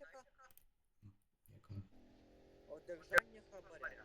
яка? Яка? Одержання хабаря.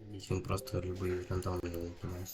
Він просто любий рандомний виконає.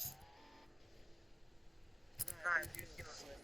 Знаю,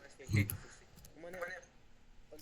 наскільки У мене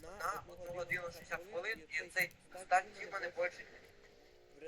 на одну годину 60 хвилин і цей стак в мене більше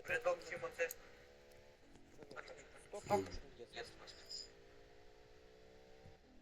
придок, чим оце.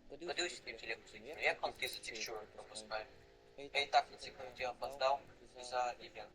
Подивись на телевізор, як он після цих чувак пропускає. Я і так на цих минуті опоздав за івент.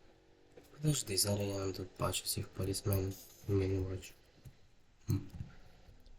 Подожди, зараз я тут бачу всіх полісменів. Ні, не бачу.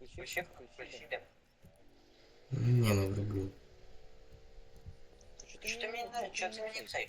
Включив, включив. Ні, не вроблю. Що ти мені даєш? Що ти мені цей?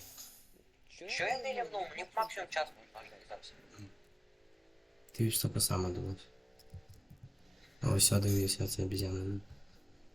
Що я не лягнув? Мені максимум час можна зараз. Ти ж таке саме думав. Ось я дивився, це обізяна.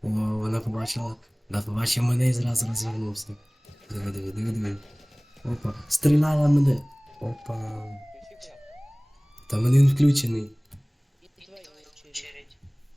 Вона побачила. Вона побачила мене і зразу розвернувся. Диви, диви, диви, диви. Опа. Стріляла мене. Опа. Та мене він включений.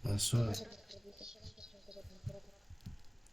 А що?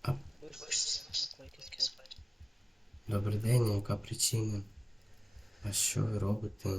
А, добрий день, яка причина? А що ви робите?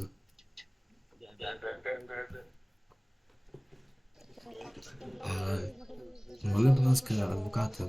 А, Вони, будь ласка, адвокати.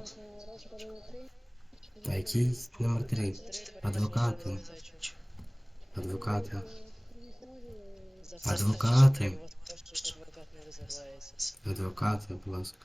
А номер три? Адвокати. Адвокати. Адвокати. Адвокати, будь ласка.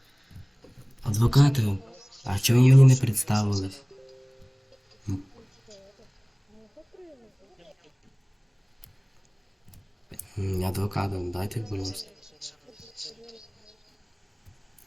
Адвокати. А чому мені не представились? М, Адвокатам дайте, будь ласка.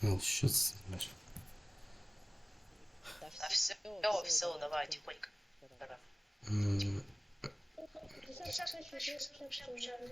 Ну, що це? Все, все, давай, тихонько.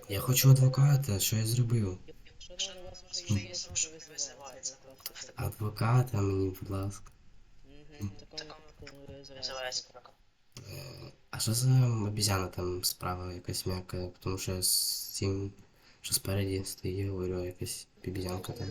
Я хочу адвоката, що я зробив? Адвоката мені, будь ласка. А що за обізяна там справа якась м'яка? Тому що з цим, що спереді стоїть, говорю, якась обізянка там.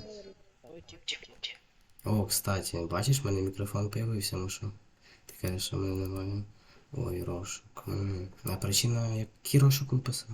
О, кстати, бачиш, в мене мікрофон появився, ну що? Ти кажеш, що мене немає. Ой, розшук. М. А причина, який розшук виписав?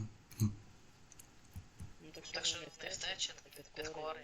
Так що ти втече, підкори.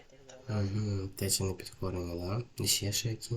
Угу, тече не підкорення, да? І ще що які?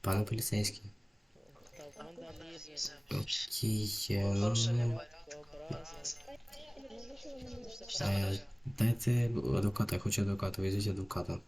Пане поліцейський. Окей, е, ну... Е, дайте адвоката, я хочу адвоката, візьміть адвоката.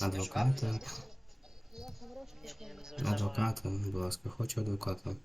Адвоката. Адвоката, будь ласка, хочу адвоката.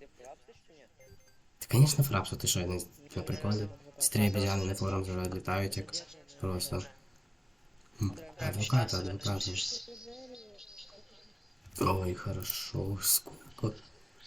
Ти, конечно, фрапсу, ти що, не на приколі? Ці три обезьяни на форум зараз літають, як просто. М, Адвоката, адвоката. Ой, хорошо, сколько.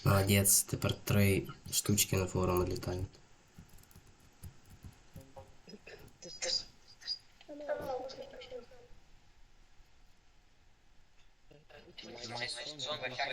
Молодець, тепер три штучки на форум літають.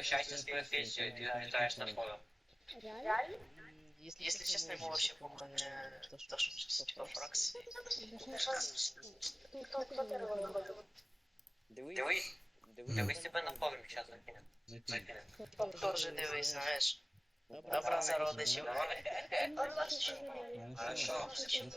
Счастье с профессией, ты летаешь на форум. Если честно, ему вообще похуй на то, что типа фракс. Дивись, дивись тебе на форумі зараз закине. Тоже дивись, знаєш. Добра за родичів. Хорошо.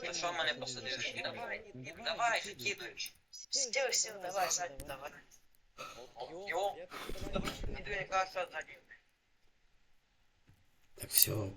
Ну що мене посадили? Давай, давай, кидуй. Стив, стив, давай, задню, давай. Так все,